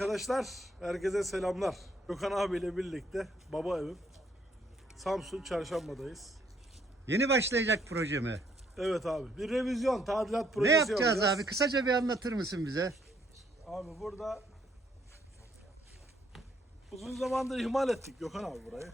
Arkadaşlar herkese selamlar. Gökhan abiyle birlikte baba evim. Samsun Çarşamba'dayız. Yeni başlayacak projemi. Evet abi bir revizyon tadilat Ne projesi yapacağız abi? Kısaca bir anlatır mısın bize? Abi burada uzun zamandır ihmal ettik Gökhan abi burayı.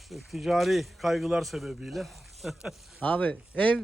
İşte ticari kaygılar sebebiyle. Abi ev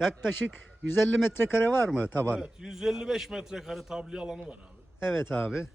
yaklaşık 150 metrekare var mı taban? Evet 155 metrekare tabliğ alanı var abi. Evet abi.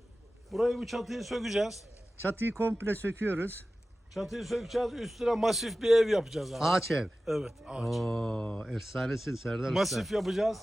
Burayı bu çatıyı sökeceğiz. Çatıyı komple söküyoruz. Çatıyı sökeceğiz üstüne masif bir ev yapacağız abi. Ağaç ev. Evet ağaç. Oo, efsanesin Serdar Masif Usta. yapacağız.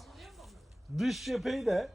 Dış cepheyi de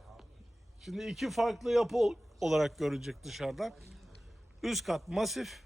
şimdi iki farklı yapı ol- olarak görünecek dışarıdan. Üst kat masif.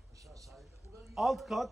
Alt kat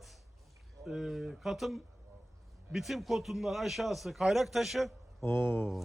e, katın bitim kotundan aşağısı kayrak taşı. Oo.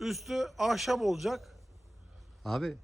Üstü ahşap olacak. Abi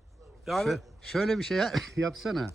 Yani şö- şöyle bir şey ya- yapsana.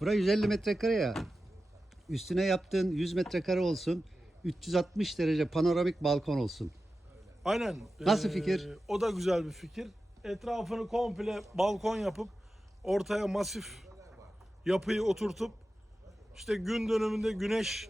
Bura 150 metrekare ya. Üstüne yaptığın 100 metrekare olsun. 360 derece panoramik balkon olsun. aynen. Nasıl e, fikir? O da güzel bir fikir. Etrafını komple balkon yapıp ortaya masif yapıyı oturtup işte gün dönümünde güneş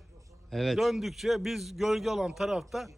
Evet. Döndükçe biz gölge alan tarafta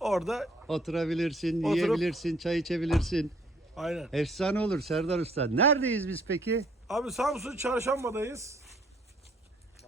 orada Oturabilirsin, Oturup- yiyebilirsin, çay içebilirsin. aynen. Efsane olur Serdar Usta. Neredeyiz biz peki? Abi Samsun Çarşamba'dayız.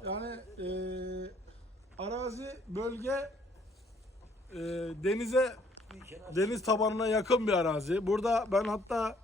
Yani eee, arazi bölge eee, denize deniz tabanına yakın bir arazi. Burada ben hatta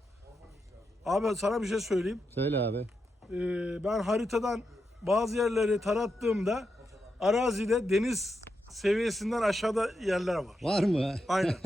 abi sana bir şey söyleyeyim. Söyle abi. Eee, ben haritadan bazı yerleri tarattığımda arazide deniz seviyesinden aşağıda yerler var. Var mı? Aynen.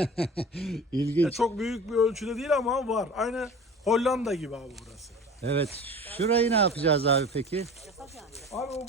Ya İlginç. çok büyük bir ölçüde değil ama var. Aynı Hollanda gibi abi burası. Evet. Şurayı ne yapacağız abi peki? Abi bu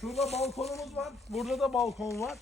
şurada balkonumuz var. Burada da balkon var.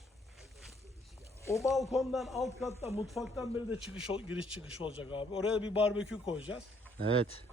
O balkondan alt katta mutfaktan beri de çıkış giriş çıkış olacak abi. Oraya bir barbekü koyacağız. Evet.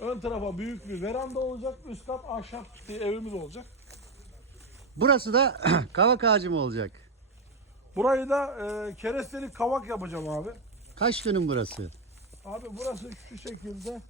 Ön tarafa büyük bir veranda olacak. Üst kat ahşap bir evimiz olacak. Burası da kavak ağacı mı olacak? Burayı da e, kerestelik kavak yapacağım abi. Kaç dönüm burası? Abi burası şu şekilde.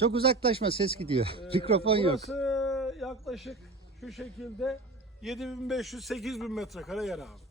Çok uzaklaşma ses gidiyor. Ee, Mikrofon yok. Burası yaklaşık şu şekilde 7500-8000 metrekare yer abi.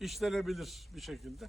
İşlenebilir bir şekilde.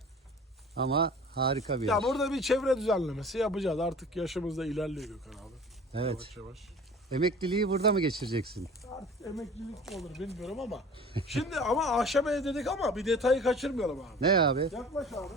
Ama harika bir yer. Ya burada bir çevre düzenlemesi yapacağız. Artık yaşımız da ilerliyor Gökhan abi. Evet. Yavaş yavaş. Emekliliği burada mı geçireceksin? Artık emeklilik mi olur bilmiyorum ama. Şimdi ama ahşap ev dedik ama bir detayı kaçırmayalım abi. Ne abi? Yaklaş abi.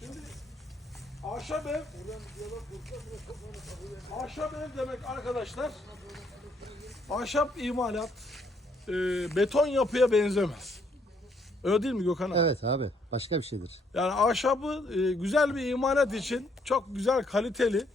Şimdi ahşap ev ahşap ev demek arkadaşlar ahşap imalat e, beton yapıya benzemez. Öyle değil mi Gökhan abi? Evet abi. Başka bir şeydir. Yani ahşabı e, güzel bir imalat için çok güzel kaliteli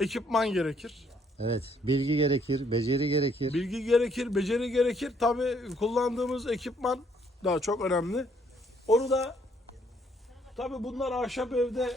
ekipman gerekir. Evet. Bilgi gerekir, beceri gerekir. Bilgi gerekir, beceri gerekir. Tabi kullandığımız ekipman daha çok önemli. Onu da tabi bunlar ahşap evde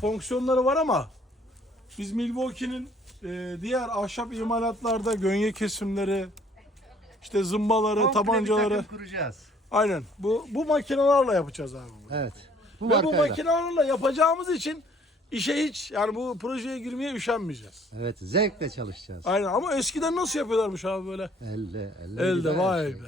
fonksiyonları var ama biz Milwaukee'nin e, diğer ahşap imalatlarda gönye kesimleri, işte zımbaları, Komple bir tabancaları takım kuracağız. aynen bu bu makinelerle yapacağız abi. bunu. Evet. Bu Ve bu makinelerle yapacağımız için işe hiç yani bu projeye girmeye üşenmeyeceğiz. Evet. Zevkle çalışacağız. Aynen ama eskiden nasıl yapıyorlarmış abi böyle? Elle, elle. Elde vay şey. be.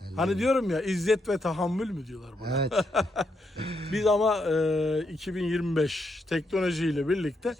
Elle. Hani diyorum ya izzet ve tahammül mü diyorlar buna. Evet. Biz ama e, 2025 teknolojiyle birlikte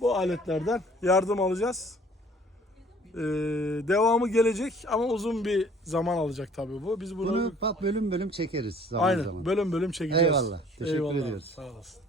bu aletlerden yardım alacağız. E, devamı gelecek ama uzun bir zaman alacak tabii bu. Biz bunu, Bunu bak bölüm bölüm çekeriz zaman aynen zaman. bölüm bölüm çekeceğiz. Eyvallah, teşekkür Eyvallah, ediyoruz. Sağ olasın.